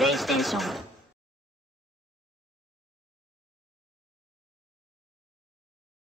プレイステーション